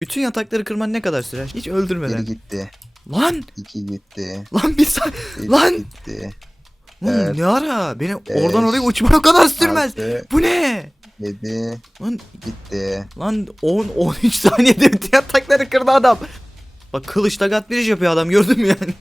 Bütün yatakları kırman ne kadar sürer? Hiç öldürmeden. gitti. Lan! iki gitti. Lan bir saniye. Üç Lan! gitti. Lan ne ara? Beni oradan oraya uçman o kadar sürmez. Altı, Bu ne? yedi Lan gitti. lan 10 13 saniyede bütün yatakları kırdı adam. Bak kılıçla gatbiriş yapıyor adam gördün mü yani?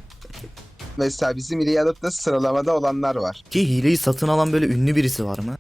Mesela bizim ili alıp da sıralamada olanlar var. Ki hileyi satın alan böyle ünlü birisi var mı?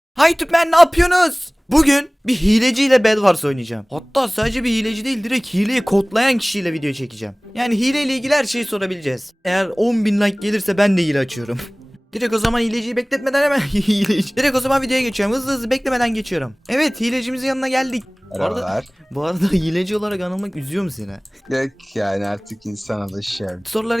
Hay Tüpmen ne yapıyorsunuz? Bugün bir hileciyle Bed Wars oynayacağım. Hatta sadece bir hileci değil direkt hileyi kodlayan kişiyle video çekeceğim. Yani hileyle ilgili her şeyi sorabileceğiz. Eğer 10.000 like gelirse ben de hile açıyorum. Direkt o zaman hileciyi bekletmeden hemen hileci. Direkt o zaman videoya geçiyorum. Hızlı hızlı beklemeden geçiyorum. Evet hilecimizin yanına geldik. Bu arada, bu arada hileci olarak anılmak üzüyor mu seni? Yok yani artık insan alışıyor. Sorulara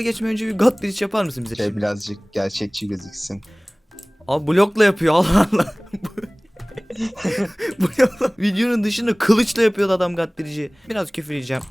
geçmeden önce bir God Bridge yapar mısın bize? Şey şimdi? birazcık gerçekçi gözüksün. Abi blokla yapıyor Allah Allah. Bu ne oğlum? Videonun dışında kılıçla yapıyordu adam gaddirici. Biraz küfür yiyeceğim.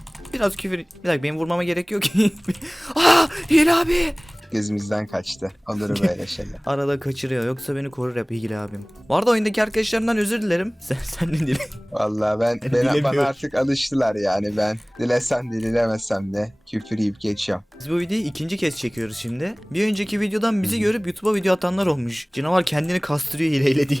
Biraz küfür... Bir dakika benim vurmama gerek yok ki. Aa Hile abi. Gözümüzden kaçtı. Olur böyle şeyler. Arada kaçırıyor yoksa beni korur hep Hile abim. Bu arada oyundaki arkadaşlarımdan özür dilerim. Sen, sen ne dile? Vallahi ben, Ben bana artık alıştılar yani ben dilesem de dilemesem de küfür yiyip geçiyorum. Biz bu videoyu ikinci kez çekiyoruz şimdi. Bir önceki videodan bizi görüp YouTube'a video atanlar olmuş. Canavar kendini kastırıyor hileyle diye.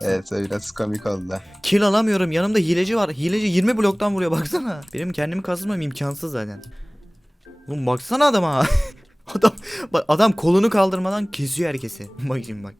Evet o biraz komik oldu. Kill alamıyorum. Yanımda hileci var. Hileci 20 bloktan vuruyor baksana. Benim kendimi kazımam imkansız zaten. Oğlum baksana adama. adam bak adam kolunu kaldırmadan kesiyor herkesi. Bak şimdi bak.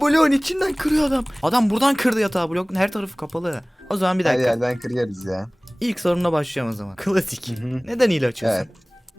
Bloğun içinden kırıyor adam. Adam buradan kırdı yatağı blokun her tarafı kapalı. O zaman bir Her dakika. yerden kırıyoruz ya. İlk soruna başlayalım o zaman. Klasik. Hı hı. Neden hile açıyorsun? Evet.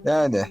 Yani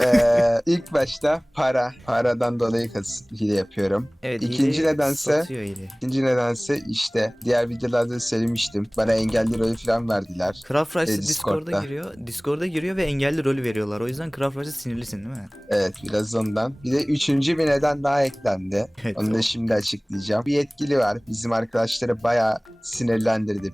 eee ilk başta para. Paradan dolayı kas hile yapıyorum. Evet, İkinci nedense- satıyor hile. İkinci nedense işte diğer videolarda söylemiştim. Bana engelli rolü falan verdiler. Craft Rice'ı E, Discord'da Discord'da. giriyor. Discord'da giriyor ve engelli rolü veriyorlar. O yüzden Craft Rice'a sinirlisin değil mi? Evet biraz ondan. Bir de üçüncü bir neden daha eklendi. Evet. Onu da şimdi açıklayacağım. Bir yetkili var. Bizim arkadaşları bayağı sinirlendirdi.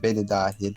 Beni dahil.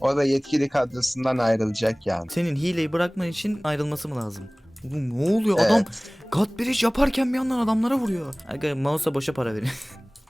O da yetkili kadrosundan ayrılacak yani. Senin hileyi bırakman için ayrılması mı lazım? Oğlum ne oluyor? Adam. God Bridge yaparken bir yandan adamlara vuruyor. Arkadaşlar mouse'a boşa para verin.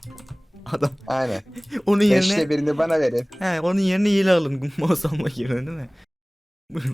Adam Aynen. onun Beşte yerine birini bana verin. he onun yerine hile alın mouse almak yerine değil mi?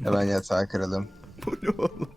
Hemen yatağa kıralım. bu ne oğlum?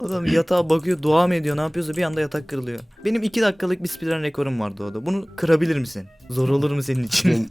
Adam yatağa bakıyor dua mı ediyor ne yapıyorsa bir anda yatak kırılıyor. Benim 2 dakikalık bir speedrun rekorum vardı orada. Bunu kırabilir misin? Zor olur mu senin için?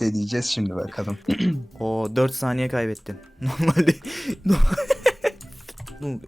Deneyeceğiz şimdi bakalım. O 4 saniye kaybettin. Normalde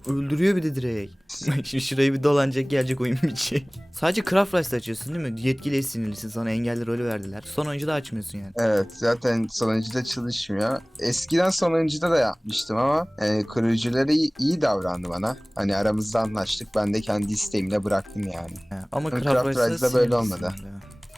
öldürüyor bir de direkt. Şimdi şurayı bir dolanacak gelecek oyun bitecek. Sadece Craft Rice açıyorsun değil mi? Yetkili sinirlisin sana engelli rolü verdiler. Son oyuncu da açmıyorsun yani. Evet zaten sonuncuda çalışmıyor. Eskiden sonuncuda da yapmıştım ama e, kurucuları iyi, iyi davrandı bana. Hani aramızda anlaştık. Ben de kendi isteğimle bıraktım yani. He, ama Craft Craft Rice'da Rice'da böyle olmadı. ya.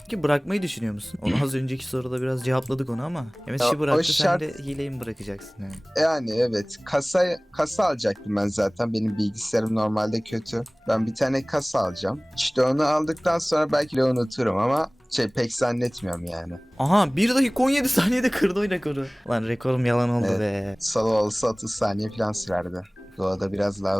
Ki bırakmayı düşünüyor musun? Onu az önceki soruda biraz cevapladık onu ama. Şey o bıraktı sen şart- de hileyi mi bırakacaksın yani? Yani evet kasa kasa alacaktım ben zaten. Benim bilgisayarım normalde kötü. Ben bir tane kasa alacağım. İşte onu aldıktan sonra belki de unuturum ama şey pek zannetmiyorum yani. Aha 1 dakika 17 saniyede kırdı o rekoru. Lan rekorum yalan oldu Evet. be. Salı olsa 30 saniye falan sürerdi. Doğada biraz daha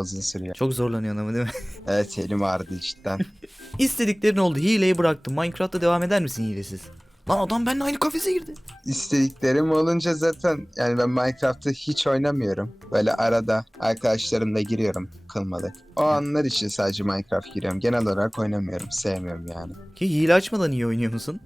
uzun sürüyor. Çok zorlanıyorsun ama değil mi? Evet elim ağrıdı cidden. İstediklerin oldu. Hileyi bıraktım. Minecraft'ta devam eder misin hilesiz? Lan adam benimle aynı kafese girdi. İstediklerim olunca zaten yani ben Minecraft'ı hiç oynamıyorum. Böyle arada arkadaşlarımla giriyorum kılmadı. O anlar için sadece Minecraft giriyorum. Genel olarak oynamıyorum. Sevmiyorum yani. Ki hile açmadan iyi oynuyor musun?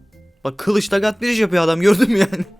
Bak kılıçla gatbiriş yapıyor adam gördün mü yani?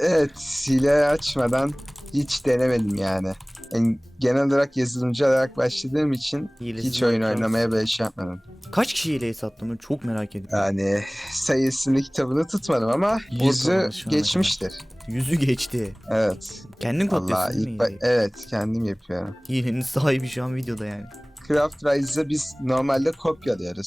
Evet hile açmadan hiç denemedim yani. Yani genel olarak yazılımcı olarak başladığım için Hilesiz hiç oyun Minecraft. oynamaya böyle şey yapmadım. Kaç kişi hileyi sattın onu çok merak ediyorum. Yani sayısını kitabını tutmadım ama yüzü geçmiştir. Yüzü geçti. Evet. Kendin kodluyorsun değil mi evet kendim yapıyorum. Hilenin sahibi şu an videoda yani. Craft Rise'ı biz normalde kopyalıyoruz.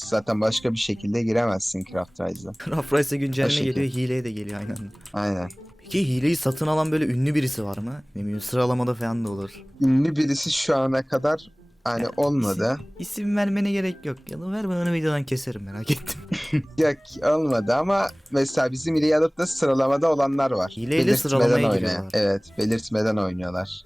Zaten başka bir şekilde giremezsin Craft Rise'a. Craft Rice'a güncelleme geliyor hileye de geliyor aynen. Aynen. Peki hileyi satın alan böyle ünlü birisi var mı? Ne bileyim sıralamada falan da olur. Ünlü birisi şu ana kadar hani olmadı. İsim vermene gerek yok. Ya da ver ben onu videodan keserim merak ettim. Yok olmadı ama mesela bizim da sıralamada olanlar var. Hileyle sıralamaya giriyorlar. Evet belirtmeden oynuyorlar.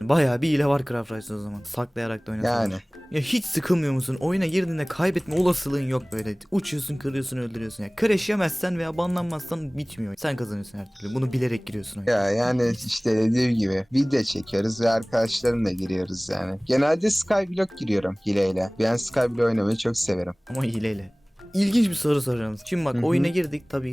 Bayağı bir hile var Craft Rice o zaman. Saklayarak da oynatıyorlar. Yani Ya hiç sıkılmıyor musun? Oyuna girdiğinde kaybetme olasılığın yok böyle. Uçuyorsun, kırıyorsun, öldürüyorsun. Ya crash yemezsen veya banlanmazsan bitmiyor. Sen kazanıyorsun her türlü. Bunu bilerek giriyorsun oyuna. ya yani işte dediğim gibi video çekiyoruz ve arkadaşlarımla giriyoruz yani. Genelde Skyblock giriyorum hileyle. Ben Skyblock oynamayı çok severim. Ama hileyle. İlginç bir soru soracağım. Şimdi bak Hı hı. oyuna girdik tabi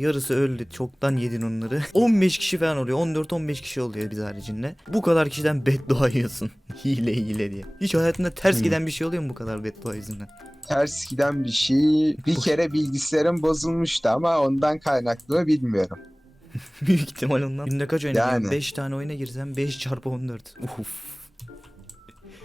yarısı öldü çoktan yedin onları 15 kişi falan oluyor 14-15 kişi oluyor biz haricinde Bu kadar kişiden beddua yiyorsun Hile hile diye Hiç hayatında ters giden bir şey oluyor mu bu kadar beddua yüzünden Ters giden bir şey. Bir kere bilgisayarım bozulmuştu ama ondan kaynaklı mı bilmiyorum. Büyük ihtimal ondan Günde kaç oyuna Yani. 5 tane oyuna girsem 5 çarpı 14 Uf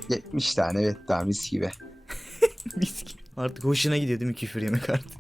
70 tane evet daha mis gibi. Mis gibi. Artık hoşuna gidiyor değil mi küfür yemek artık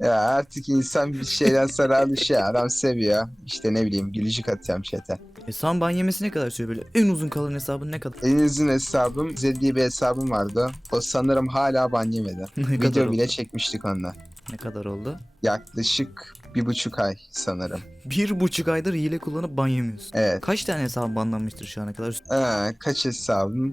Ya artık insan bir şeyden sonra alışıyor. Adam seviyor. İşte ne bileyim gülücük atıyorum chat'e. E san ban yemesi ne kadar sürüyor böyle en uzun kalan hesabın ne kadar En uzun hesabım Zeddiye bir hesabım vardı. O sanırım hala ban yemedi. Video oldu? bile çekmiştik onunla. Ne kadar oldu Yaklaşık bir buçuk ay sanırım. Bir buçuk aydır hile kullanıp ban yemiyorsun Evet. Kaç tane hesabın banlanmıştır şu ana kadar Ha, kaç hesabım?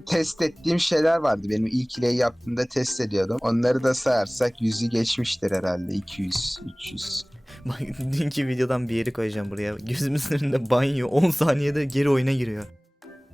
Test ettiğim şeyler vardı. Benim ilk ileyi yaptığımda test ediyordum. Onları da sayarsak yüzü geçmiştir herhalde. 200, 300. Bak dünkü videodan bir yeri koyacağım buraya. Gözümüzün önünde banyo 10 saniyede geri oyuna giriyor.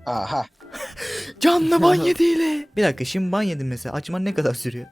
Aha. Canlı ban yediyle. Bir dakika şimdi ban yedin mesela açman ne kadar sürüyor?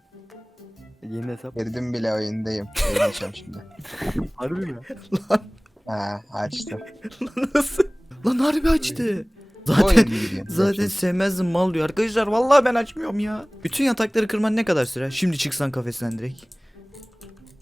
Yeni hesap. Girdim bile oyundayım. Oynayacağım şimdi. Harbi mi? Lan, Ha açtım. lan nasıl? Lan harbi açtı. Zaten zaten sevmezdim mal diyor. Arkadaşlar vallahi ben açmıyorum ya. Bütün yatakları kırman ne kadar sürer? Şimdi çıksan kafesten direkt.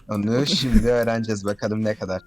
Onu şimdi öğreneceğiz bakalım ne kadar.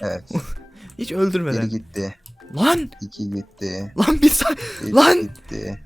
Evet. Hiç öldürmeden. gitti. Lan! iki gitti. Lan bir. Üç Lan! gitti.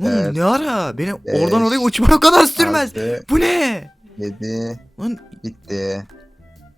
Oğlum Evet. ne ara? Benim Beş. oradan oraya uçman o kadar sürmez. Altı, Bu ne? yedi. Lan Bitti.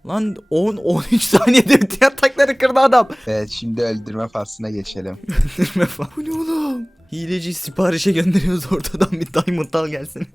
lan 10 13 saniyede bütün yatakları kırdı adam. Evet şimdi öldürme faslına geçelim. Öldürme falan. Bu ne oğlum? Hileci siparişe gönderiyoruz ortadan bir diamond al gelsin.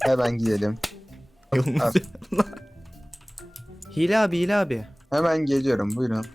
Hemen gidelim. Al. Allah. Hile abi hile abi. Hemen geliyorum buyurun.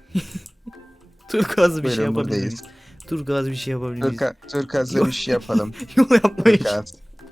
Turkuaz'ı bir şey Buyurun yapabilir buradayız. Turkuaz bir şey yapabilir miyiz? Türk, Türk hazır bir şey yapalım. Yol yapmayın.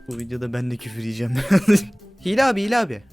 Bu videoda ben de küfür yiyeceğim. hile abi hile abi.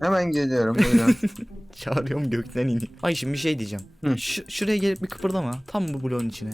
Hemen geliyorum buyurun. Çağırıyorum gökten iniyor. Ay şimdi bir şey diyeceğim. Hı. Şu, şuraya gelip bir kıpırdama. Tam bu bloğun içine.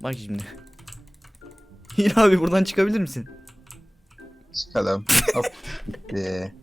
Bak şimdi. Hile abi buradan çıkabilir misin? Çıkalım. Hop. Bitti.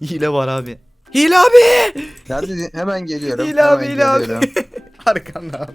Hile var abi. Hile abi! Nerede? Hemen geliyorum. Hile abi hile abi. Arkanda abi.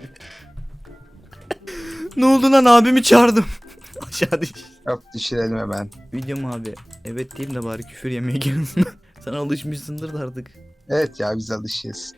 ne oldu lan abimi çağırdım. Aşağı düş. Hop düşürelim hemen. Videom abi. Evet diyeyim de bari küfür yemeye gelmesin. Sen alışmışsındır da artık. Evet ya biz alışığız.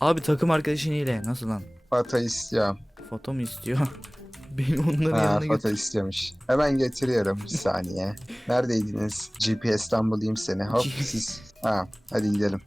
Abi takım arkadaşın hile. Nasıl lan? Foto istiyorum. Foto mu istiyor? Beni onların Ha yanına foto istiyormuş. Hemen getiriyorum bir saniye. Neredeydiniz? GPS'ten bulayım seni. Hop siz. Ha hadi gidelim.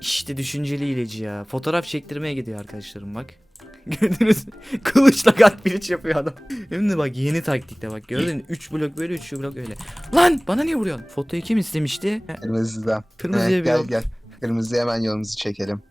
İşte düşünceli hileci ya. Fotoğraf çektirmeye gidiyor arkadaşlarım bak. Gördünüz mü? Kılıçla katpiliç yapıyor adam. De bak yeni taktikte bak gördün mü? 3 blok böyle 3 blok öyle. Lan bana niye vuruyorsun? Fotoyu kim istemişti? Kırmızıdan. Kırmızıya Heh, bir gel yol. gel. Kırmızıya hemen yolumuzu çekelim.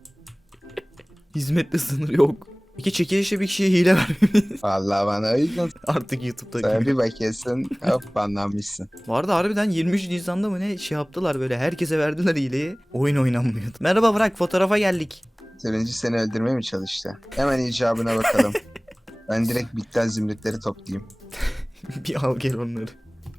Hizmette sınır yok. İki çekilişe bir kişiye hile vermemiz. Vallahi bana uygun. Artık YouTube'da. Sonra bir bakıyorsun hop banlanmışsın. Vardı harbiden 23 Nisan'da mı ne şey yaptılar böyle herkese verdiler hileyi. Oyun oynanmıyordu. Merhaba bırak fotoğrafa geldik. Turuncu seni öldürmeye mi çalıştı? Hemen icabına bakalım. ben direkt bitten zümrütleri toplayayım. bir al gel onları.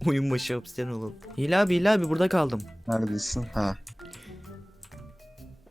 Oyun başı hapisten olalım. Hile abi hile abi burada kaldım. Neredesin? Ha.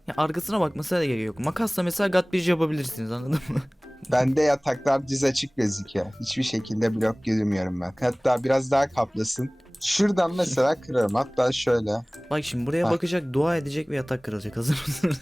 Ya arkasına bakmasına da gerek yok. Makasla mesela gut bridge yapabilirsiniz anladın mı? Bende yataklar diz açık gözüküyor. Hiçbir şekilde blok görmüyorum ben. Hatta biraz daha kaplasın. Şuradan mesela kırarım. Hatta şöyle. Bak şimdi buraya Ha. bakacak, dua edecek ve yatak kırılacak. Hazır mısınız?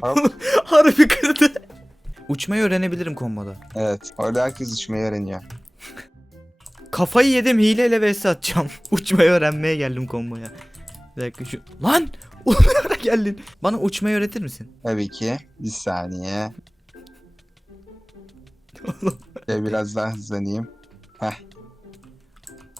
Hop. Harbi kırdı. Uçmayı öğrenebilirim komboda. Evet. Orada herkes uçmayı öğreniyor. Kafayı yedim hileyle vs atacağım. Uçmayı öğrenmeye geldim komboya. Bir dakika şu... Lan! Oğlum ne ara geldin? Bana uçmayı öğretir misin? Tabii ki. Bir saniye. Şöyle biraz daha hızlanayım.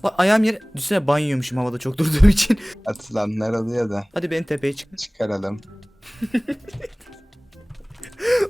Bak ayağım yere düşsene banyoymuşum havada çok durduğum için. Atılanlar oluyor da Hadi beni tepeye çık. çıkaralım.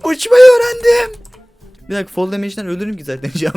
Uçmayı öğrendim. Bir dakika fall damage'den ölürüm ki zaten şey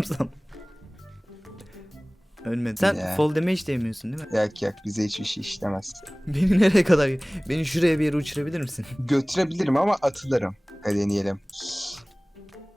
Ölmedim. Sen Ya. fall damage de yemiyorsun değil mi? Yak yak bize hiçbir şey işlemez. Beni nereye kadar? Beni şuraya bir yere uçurabilir misin? Götürebilirim ama atılırım. Hadi deneyelim.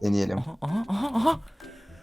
Deneyelim. Aha aha aha aha.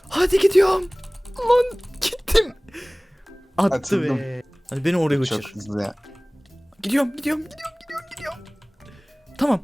Hadi gidiyorum. Lan gittim. Attı Atıldım. be. Hadi beni oraya uçur. Çok hızlı. Gidiyorum gidiyorum gidiyorum gidiyorum gidiyorum. Tamam.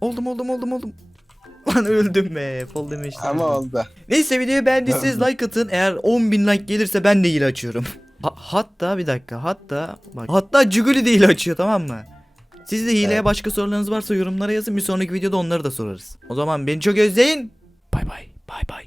Oldum oldum oldum oldum. Lan öldüm be. Fall damage'den Ama oldu. Neyse videoyu beğendiyseniz like atın. Eğer 10.000 like gelirse ben de hile açıyorum. Ha- hatta bir dakika hatta bak. Hatta Juguli de hile açıyor tamam mı? Siz de hileye Evet. başka sorularınız varsa yorumlara yazın. Bir sonraki videoda onları da sorarız. O zaman beni çok özleyin. Bay bay. Bay bay.